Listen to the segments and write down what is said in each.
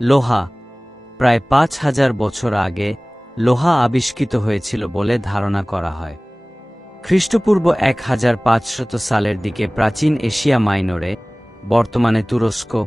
লোহা। প্রায় পাঁচ হাজার বছর আগে লোহা আবিষ্কৃত হয়েছিল বলে ধারণা করা হয়। খ্রিস্টপূর্ব এক হাজার পাঁচশত সালের দিকে প্রাচীন এশিয়া মাইনরে বর্তমানে তুরস্ক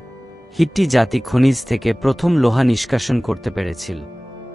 হিট্টি জাতি খনিজ থেকে প্রথম লোহা নিষ্কাশন করতে পেরেছিল।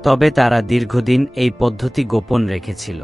তবে তারা দীর্ঘদিন এই পদ্ধতি গোপন রেখেছিল।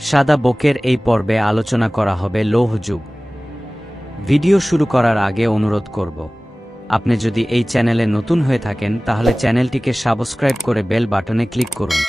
সাদা বকের এই পর্বে আলোচনা করা হবে লৌহ যুগ ভিডিও শুরু করার আগে অনুরোধ করব। আপনি যদি এই চ্যানেলে নতুন হয়ে থাকেন, তাহলে চ্যানেলটিকে সাবস্ক্রাইব করে বেল বাটনে ক্লিক করুন।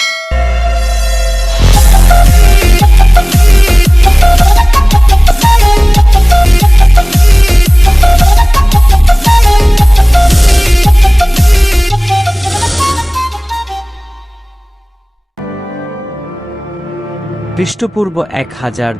খ্রিস্টপূর্ব এক হাজার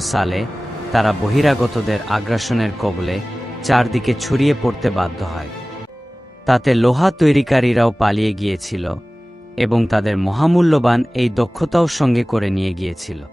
সালে তারা বহিরাগতদের আগ্রাসনের কবলে চারদিকে ছড়িয়ে পড়তে বাধ্য হয়। তাতে লোহা তৈরিকারীরাও পালিয়ে গিয়েছিল এবং তাদের মহামূল্যবান এই দক্ষতাও সঙ্গে করে নিয়ে গিয়েছিল।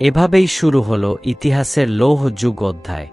এভাবেই শুরু হল ইতিহাসের লৌহ যুগ অধ্যায়।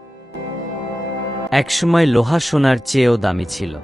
একসময় লোহা সোনার চেয়েও দামি ছিল,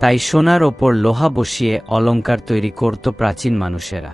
তাই সোনার ওপর লোহা বসিয়ে অলংকার তৈরি করত প্রাচীন মানুষেরা।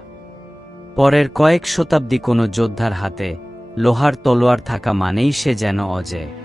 পরের কয়েক শতাব্দী কোনো যোদ্ধার হাতে লোহার তলোয়ার থাকা মানেই সে যেন অজেয়।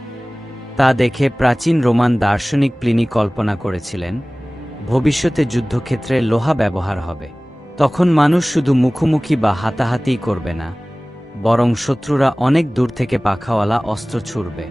তা দেখে প্রাচীন রোমান দার্শনিক প্লিনি কল্পনা করেছিলেন, ভবিষ্যতে যুদ্ধক্ষেত্রে লোহা ব্যবহার হবে। তখন মানুষ শুধু মুখোমুখি বা হাতাহাতিই করবে না, বরং শত্রুরা অনেক দূর থেকে পাখাওয়ালা অস্ত্র ছুড়বে।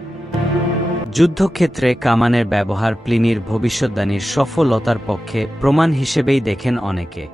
যুদ্ধক্ষেত্রে কামানের ব্যবহার প্লিনির ভবিষ্যদ্বাণীর সফলতার পক্ষে প্রমাণ হিসেবেই দেখেন অনেকে।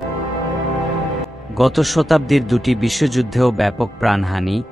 গত শতাব্দীর দুটি বিশ্বযুদ্ধেও ব্যাপক প্রাণহানি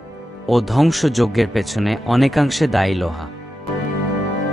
ও ধ্বংসযজ্ঞের পেছনে অনেকাংশে দায়ী লোহা।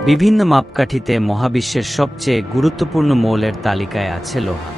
বিভিন্ন মাপকাঠিতে মহাবিশ্বের সবচেয়ে গুরুত্বপূর্ণ মৌলের তালিকায় আছে লোহা।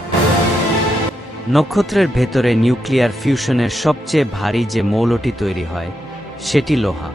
নক্ষত্রের ভেতরে নিউক্লিয়ার ফিউশনের সবচেয়ে ভারী যে মৌলটি তৈরি হয়, সেটি লোহা।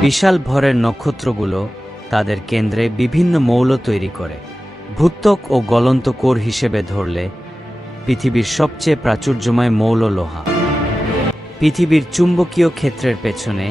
বিশাল ভরের নক্ষত্রগুলো তাদের কেন্দ্রে বিভিন্ন মৌল তৈরি করে, ভূত্বক ও গলন্ত কোর হিসেবে ধরলে পৃথিবীর সবচেয়ে প্রাচুর্যময় মৌল লোহা। পৃথিবীর চুম্বকীয় ক্ষেত্রের পেছনে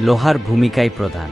লোহার ভূমিকাই প্রধান।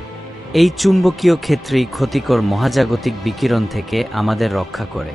এই চুম্বকীয় ক্ষেত্রেই ক্ষতিকর মহাজাগতিক বিকিরণ থেকে আমাদের রক্ষা করে।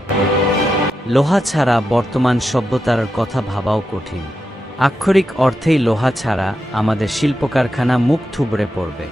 লোহা ছাড়া বর্তমান সভ্যতার কথা ভাবাও কঠিন। আক্ষরিক অর্থেই লোহা ছাড়া আমাদের শিল্প কারখানা মুখ থুবড়ে পড়বে।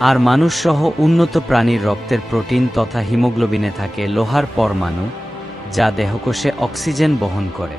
আর মানুষসহ উন্নত প্রাণীর রক্তের প্রোটিন তথা হিমোগ্লোবিনে থাকে লোহার পরমাণু, যা দেহকোষে অক্সিজেন বহন করে।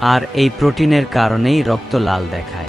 আর এই প্রোটিনের কারণেই রক্ত লাল দেখায়।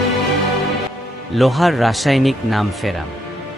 লোহার রাসায়নিক নাম ফেরাম।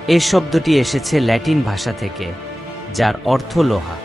এ শব্দটি এসেছে ল্যাটিন ভাষা থেকে, যার অর্থ লোহা।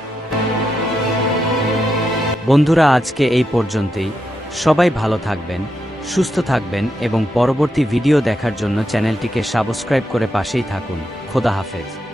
বন্ধুরা, আজকে এই পর্যন্তই। সবাই ভালো থাকবেন, সুস্থ থাকবেন এবং পরবর্তী ভিডিও দেখার জন্য চ্যানেলটিকে সাবস্ক্রাইব করে পাশেই থাকুন। খোদা হাফেজ।